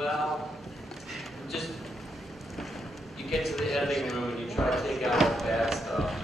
Well, just, you get to the editing room and you try to take out all the bad stuff,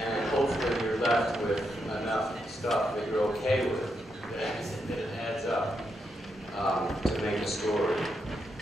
and hopefully you're left with enough stuff that you're okay with, that it adds up um, to make a story.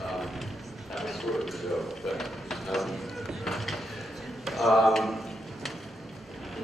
Um, That was sort of the joke, but, um, um,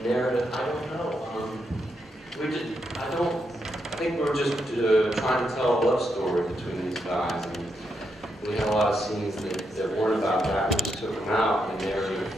narrative, I don't know. Um, we just, I don't, I think we're just uh, trying to tell a love story between these guys. We had a lot of scenes that, that weren't about that. We just took them out. And narrative,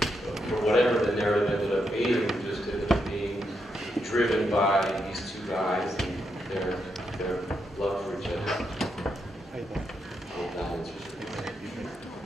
or whatever the narrative ended up being, just ended up being driven by these two guys and their their love for each other.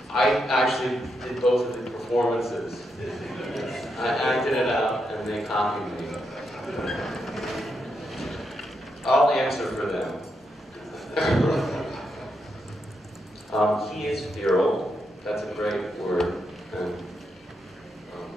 I actually did both of the performances. I acted it out and they copied me. I'll answer for them. Um, he is virile. That's a great word. And, um,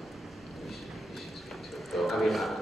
you should, you should speak to it. Though. I mean, I,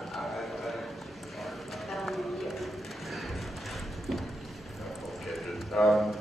Um,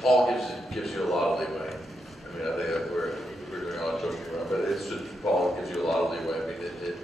Paul gives, gives you a lot of leeway. I mean, I think we're, we're doing a lot of joking around, but it's just, Paul gives you a lot of leeway. I mean, it, it,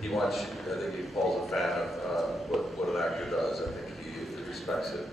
he wants, I think he, Paul's a fan of, uh, what, what an actor does. I think he respects it.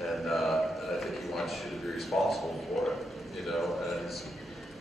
And, uh, and I think he wants you to be responsible for it, you know, and it's-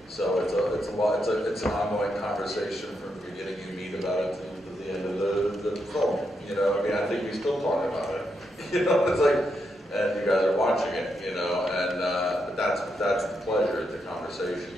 so it's a, it's a lot, it's a, it's an ongoing conversation from the beginning. You meet about it to the end of the, the film, you know, I mean, I think we still talk about it, you know, it's like, and you guys are watching it, you know, and, uh, that's, that's the pleasure, the conversation,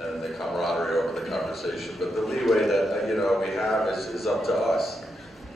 and the camaraderie over the conversation, but the leeway that, you know, we have is, is up to us,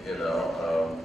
you know, um,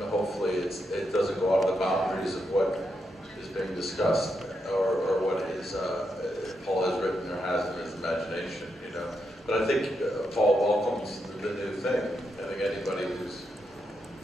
and hopefully it doesn't go out of the boundaries of what is being discussed, or, or what is, uh, Paul has written or has in his imagination, you know. But I think uh, Paul welcomes the new thing. I think anybody who's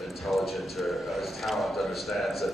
intelligent or has talent understands that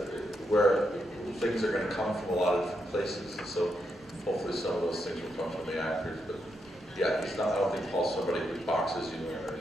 where things are gonna come from a lot of different places. And so hopefully some of those things will come from the actors, but yeah, he's not, I don't think Paul's somebody who boxes you or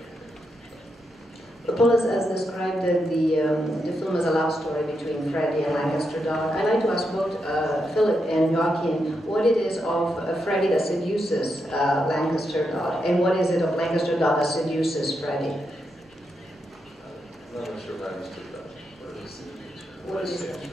anything. Paul has, described the, the, um, the film as a love story between Freddie and Lancaster Dodd. I'd like to ask both uh, Philip and Joaquin what it is of uh, Freddie that seduces uh, Lancaster Dodd, and what is it of Lancaster Dodd that seduces Freddie? I'm not sure understood that. What is it?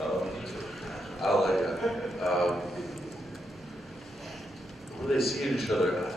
Um, I'll let you. Um, when they see each other,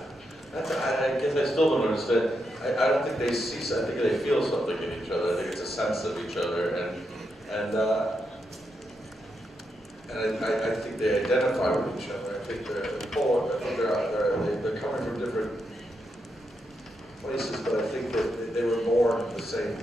that's, I, guess I still don't understand. I, I don't think they see, I think they feel something in each other. I think it's a sense of each other, and and uh, and I, I, think they identify with each other. I think they're polar. I think they're, they're they- they're coming from different places, but I think that they- were born the same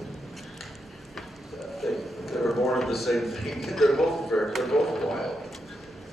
thing. They were born in the same thing. They're both they're both wild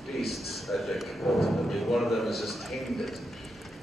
beasts, I think, ultimately. One of them has just tamed it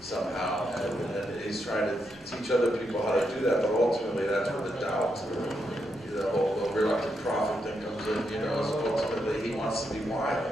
somehow, and, and he's trying to teach other people how to do that, but ultimately that's where the doubt, the whole the reluctant prophet thing comes in, you know, ultimately he wants to be wild,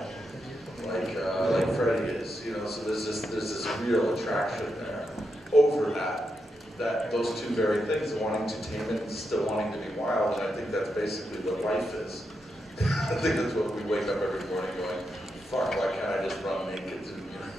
like, uh, like Freddie is, you know, so there's this, there's this real attraction there over that, that, those two very things, wanting to tame it and still wanting to be wild, and I think that's basically what life is. I think that's what we wake up every morning going, fuck, why can't I just run naked to, you know,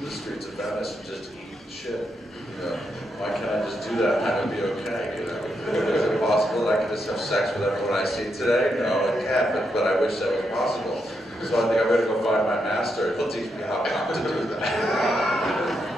the streets of Venice and just eat shit? You know, why can't I just do that and it be okay, you know? Is it possible that I can just have sex with everyone I see today? No, it can't, but, but I wish that was possible. So I think I'm gonna go find my master, he'll teach me how not to do that.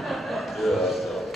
Yeah, so.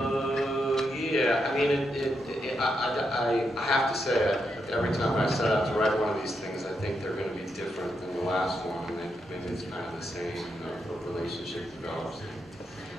Uh, yeah, I mean, it, it, it, I, I, I have to say, every time I set out to write one of these things, I think they're going to be different than the last one, maybe it's kind of the same, you know, the relationship develops.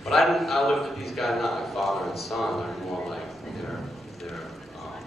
But I, I looked at these guys not like father and son, they're more like, they're, they're, um,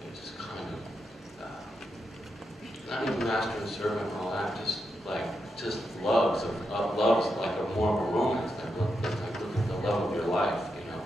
they're just kind of, uh, not even master and servant and all that, just like, just loves of, of loves like a more of a romance, like look, like look at the love of your life, you know.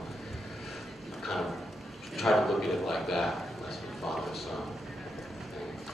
Kind of try to look at it like that, less than father son. thing.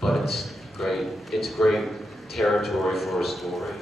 But it's great, it's great territory for a story,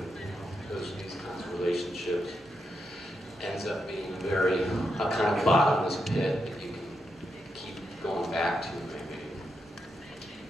because these kinds of relationships ends up being a very, a kind of bottomless pit that you can keep going back to maybe.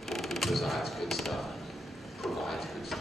Hopefully provides good stuff, provides good stuff.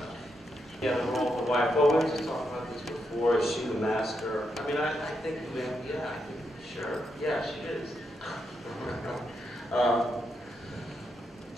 Yeah, the role of the wife, well, we just talking about this before, is she the master? I mean, I, I think, yeah, I think, sure, yeah, she is. Um,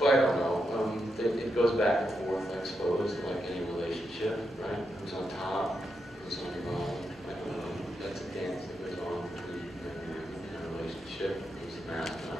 But I don't know, um, it, it goes back and forth, I suppose, like any relationship, right? Who's on top, who's on the bottom, I don't know, that's a dance that goes on in a relationship, who's the master.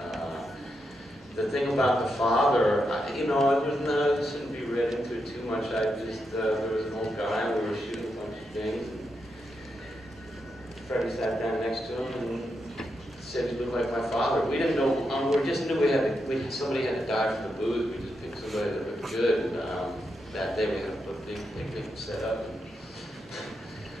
Uh, The thing about the father, I- you know, it was not, it shouldn't be read into it too much, I just, uh, there was an old guy, we were shooting a bunch of things, and Freddie sat down next to him and said he looked like my father. We didn't know, um, we just knew we had, to- we, somebody had to die from the booze. We just picked somebody that looked good. And, um, that day we had a big picnic set up. And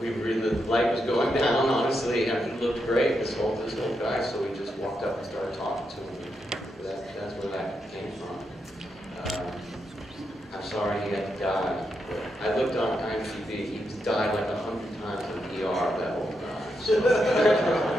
we really, the light was going down, honestly, and he looked great, this old, this old guy. So we just walked up and started talking to him. That, that's where that came from. Um, I'm sorry he had to die. But I looked on IMDb, he died like a hundred times in ER, that old guy. So-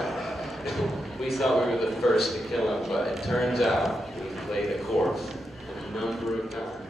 we thought we were the first to kill him, but it turns out we played a corpse a number of times.